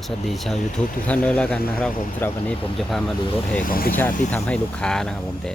บสวัสดีชาว YouTube ทุกท่านด้วยแล้วกันนะครับ ผมสำหรับวันนี้ผมจะพามาดูรถเหของพิชาติที่ทำให้ลูกค้านะครับ ผมแต่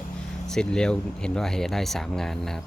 สร็จเร็วเห็นว่าเหได้ 3 งานนะครับ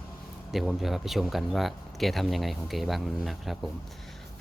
เดี๋ยวผมจะพาไปชมกันว่าแกทำยังไงของแกบ้างนะครับ ผม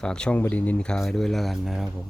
ฝากช่องบดินทร์นินคาไว้ด้วยแล้วกันนะครับผม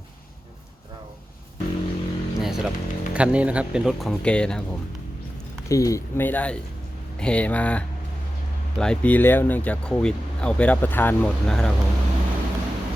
เนี่ยสำหรับคันนี้นะครับเป็นรถของแกนะครับผม ที่ไม่ได้เหมาหลายปีแล้วเนื่องจากโควิด เอาไปรับประทานหมดนะครับผม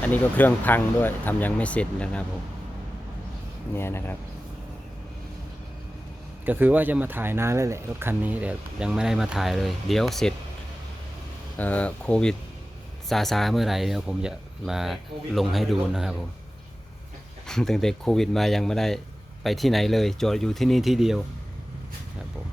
อันนี้ก็เครื่องพังด้วยทำยังไม่เสร็จนะครับผมเนี่ยนะครับ ก็คือว่าจะมาถ่ายนานแล้วแหละรถคันนี้แต่ยังไม่ได้มาถ่ายเลย เดี๋ยวเสร็จเอ่อโควิดซาซาเมื่อไหร่เดี๋ยวผมจะมาลงให้ดูนะครับผมตั้งแต่โควิดมายังไม่ได้ไปที่ไหนเลยจอดอยู่ที่นี่ที่เดียวครับผม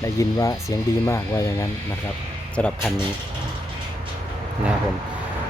ได้ยินว่าเสียงดีมากว่าอย่างนั้นนะครับำหรับคันนี้นะครับผม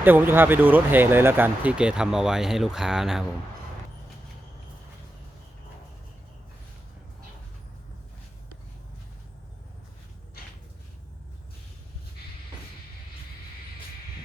เดี๋ยวผมจะพาไปดูรถเฮเลยแล้วกันที่เกทำเอาไว้ให้ลูกค้านะครับผม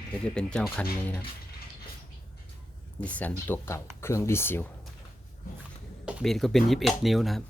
เดี๋ยวจะเป็นเจ้าคันนี้นะครับนิสสันตัวเก่าเครื่องดีเซลเบรก็เป็น 21 นิ้วนะครับ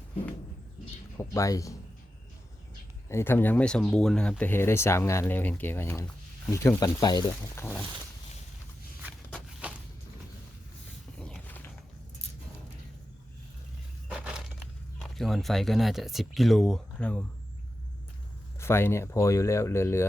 6 ใบ อันนี้ทำยังไม่สมบูรณ์นะครับ แต่เฮได้3งานแล้วเห็นเก๋ว่าอย่างนั้นมีเครื่องปั่นไฟด้วยข้างล่างเครื่องปั่นไฟก็น่าจะ10กิโลนะครับผมไฟเนี่ยพออยู่แล้วเหลือ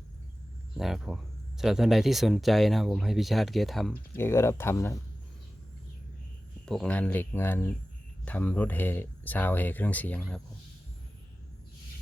ๆนะครับผมสำหรับท่านใดที่สนใจนะครับผมให้พิชาติเกทำเกก็รับทำนะพวกงานเหล็กงานทำรถเฮซาวเฮเครื่องเสียงนะครับผม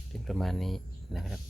เป็นประมาณนี้นะครับ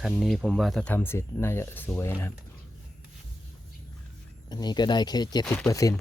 คันนี้ผมว่าถ้าทำเสร็จน่าจะสวยนะครับ อันนี้ก็ได้แค่เจ็ดสิบเปอร์เซ็นต์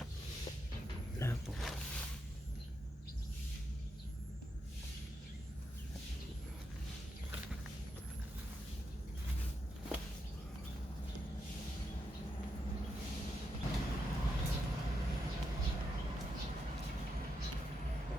นะครับ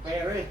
ไปเลย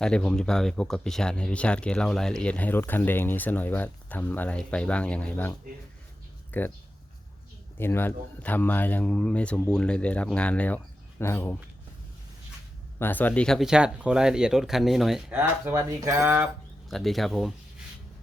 อะเดี๋ยวผมจะพาไปพบกับพิชาติให้พิชาติแกเล่ารายละเอียดให้รถคันแดงนี้สักหน่อยว่าทำอะไรไปบ้างยังไงบ้างก็เห็นว่าทำมายังไม่สมบูรณ์เลยได้รับงานแล้วนะครับผมมาสวัสดีครับพิชาติขอรายละเอียดรถคันนี้หน่อยครับ สวัสดีครับ สวัสดีครับผม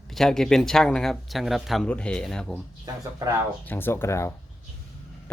พิชาติแกเป็นช่างนะครับ ช่างรับทำรถเหนะครับผมจังสกราวช่างโซกราว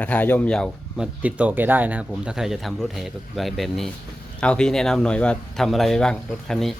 ราคาย่อมเยามาติดต่อแกได้นะครับผมถ้าใครจะทำรถเหแบบแบบนี้ เอาพี่แนะนำหน่อยว่าทำอะไรไปบ้างรถคันนี้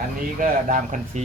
อันนี้ก็ดามคันซี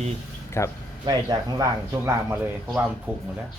ครับ ไล่จากข้างล่างช่วงล่างมาเลย เพราะว่ามันผุหมดแล้ว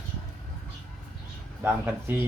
ดามคันซี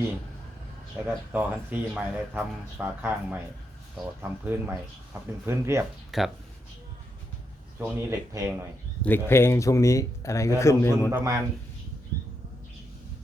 แล้วก็ต่อคันซีใหม่เลยทำฝาข้างใหม่ ต่อทำพื้นใหม่ทำเป็นพื้นเรียบ ครับช่วงนี้เหล็กแพงหน่อยเหล็กเพลงช่วงนี้อะไรก็ขึ้นเลยลงหมทุดนประมาณ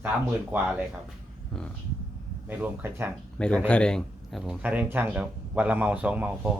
สามหมื่นกว่าเลยครับ อืมไม่รวมค่าช่างไม่รวมค่าแรง ครับผม ค่าแรงช่างกับวันละเมาสองเมาพอ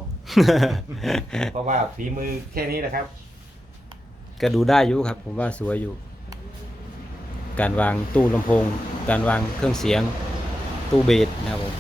เพราะว่าฝีมือแค่นี้นะครับ ก็ดูได้อยู่ครับ ผมว่าสวยอยู่ การวางตู้ลำโพง การวางเครื่องเสียง ตู้เบสนะครับผม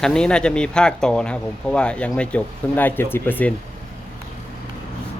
คันนี้น่าจะมีภาคต่อนะครับ ผมเพราะว่ายังไม่จบเพิ่งได้เจ็ดสิบเปอร์เซ็น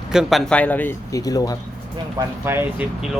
เครื่องปั่นไฟแล้วพี่กี่กิโลครับ เครื่องปั่นไฟ10กิโล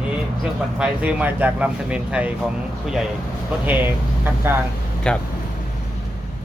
นี่เครื่องปั่นไฟซื้อมาจากลำเสมนไทยของผู้ใหญ่รถแห่คันกลาง ครับ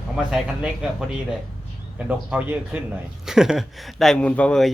เอามาใส่คันเล็กก็พอดีเลย กระดกเพาเยอะขึ้นหน่อย ได้มูลพาวเวอร์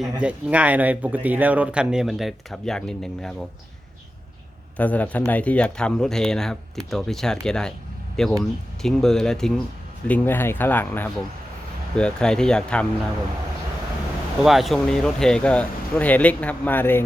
ง่ายหน่อยปกติแล้วรถคันนี้มันจะขับยากนิดหนึ่งนะครับผมถ้าสำหรับท่านใดที่อยากทำรถเฮนะครับ ติดต่อพิชาติแกได้ เดี๋ยวผมทิ้งเบอร์และทิ้งลิงก์ไว้ให้ข้างหลังนะครับผมเผื่อใครที่อยากทำนะครับผม เพราะว่าช่วงนี้รถเฮก็รถเฮเล็กนะครับ มาเร็ง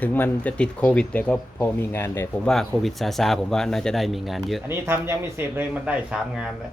ถึงมันจะติดโควิด แต่ก็พอมีงานแต่ผมว่าโควิดซาซาผมว่าน่าจะได้มีงานเยอะอันนี้ทำยังไม่เสร็จเลยมันได้สามงานแล้ว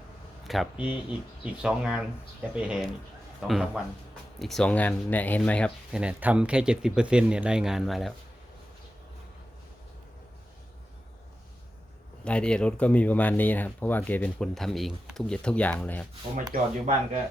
ครับ ปีอีกอีกสองงานจะไปแห่อีกสองอืมสามวัน อีกสองงานเนี่ยเห็นไหมครับเนี่ยทำแค่เจ็ดสิบเปอร์เซ็นเนี่ยได้งานมาแล้วรายละเอียดรถก็มีประมาณนี้นะครับ เพราะว่าแกเป็นคนทำเองทุกอย่างทุกอย่างเลยครับผมมาจอดอยู่บ้านก็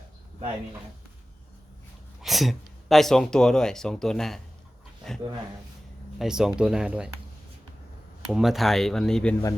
ได้นี่นะครับ ได้สองตัวด้วยสองตัวหน้า ตัวหน้าครับ ได้สองตัวหน้าด้วย ผมมาถ่ายวันนี้เป็นวัน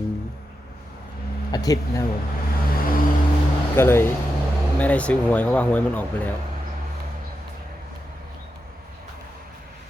อาทิตย์นะครับผมก็เลยไม่ได้ซื้อหวยเพราะว่าหวยมันออกไปแล้ว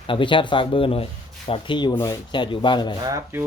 เอาพิชาติฝากเบอร์หน่อย ฝากที่อยู่หน่อยพิชาติอยู่บ้านอะไรครับ อยู่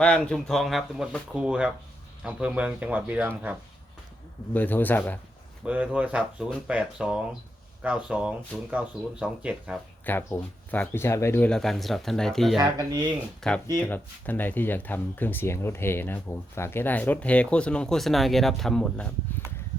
บ้านชุมทองครับตำบลบัดครูครับอำเภอเมืองจังหวัดบุรีรัมย์ครับ เบอร์โทรศัพท์อะ เบอร์โทรศัพท์ 0 8 2 9 2 0 9 0 2 7 ครับ ครับผมฝากพิชาติไว้ด้วยแล้วกันสำหรับท่านใดที่อยากรคกันเองครับยิบสำหรับท่านใดที่อยากทำเครื่องเสียงรถเฮนะครับผมฝากแกได้รถเฮโฆษณาโฆษณาแกรับทำหมดนะครับ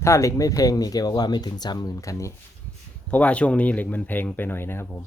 ถ้าเหล็กไม่แพงนี่แกบอกว่าไม่ถึงสามหมื่นคันนี้ เพราะว่าช่วงนี้เหล็กมันแพงไปหน่อยนะครับผม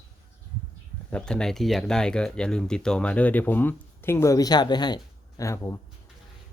สำหรับท่านใดที่อยากได้ก็อย่าลืมติดต่อมาเด้อเดี๋ยวผมทิ้งเบอร์พิชาติไว้ให้นะครับผม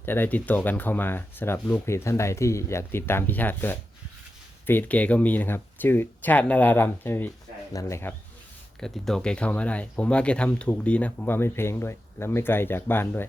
จะได้ติดต่อกันเข้ามาสำหรับลูกเพจท่านใดที่อยากติดตามพิชาติก็เฟซเกก็มีนะครับ ชื่อชาตินารารำใช่ไหมพี่ใช่นั่นเลยครับ ก็ติดต่อแกเข้ามาได้ ผมว่าแกทำถูกดีนะ ผมว่าไม่เพลงด้วย แล้วไม่ไกลจากบ้านด้วย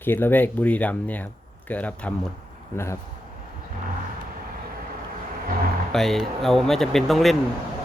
เขตละแวกบุรีรัมย์เนี่ยครับก็รับทำหมดนะครับ ไปเราไม่จำเป็นต้องเล่น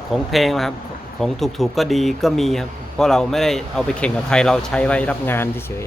ของแพงนะครับ ของถูกๆก็ดีก็มีครับ เพราะเราไม่ได้เอาไปแข่งกับใครเราใช้ไว้รับงานเฉย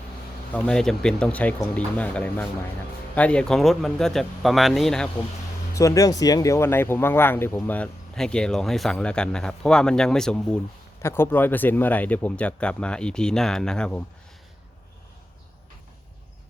ๆเราไม่ได้จำเป็นต้องใช้ของดีมากอะไรมากมายนะครับรายละเอียดของรถมันก็จะประมาณนี้นะครับ ผมส่วนเรื่องเสียงเดี๋ยววันไหนผมว่างๆเดี๋ยวผมมา ให้แกลองให้ฟังแล้วกันนะครับ เพราะว่ามันยังไม่สมบูรณ์ ถ้าครบร้อยเปอร์เซ็นต์เมื่อไหร่เดี๋ยวผมจะกลับมา EP หน้านะครับผม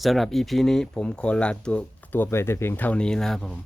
สำหรับ EP นี้ผมขอลาตัวตัวไปแต่เพียงเท่านี้นะครับผม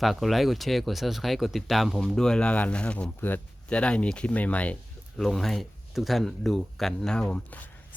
ฝากกดไลค์กดแชร์กด subscribe กดติดตามผมด้วยแล้วกันนะครับผมเพื่อจะได้มีคลิปใหม่ ๆ ลงให้ทุกท่านดูกันนะครับผม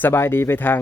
สบายดีไปทาง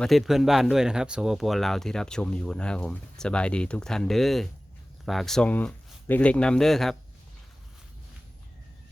ประเทศเพื่อนบ้านด้วยนะครับ สปปลาวที่รับชมอยู่นะครับผม สบายดีทุกท่านเด้อ ฝากทรง เล็กๆนำเด้อครับ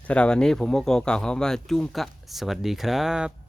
สำหรับวันนี้ผมก็กล่าวคำว่าจุ้งกะ สวัสดีครับ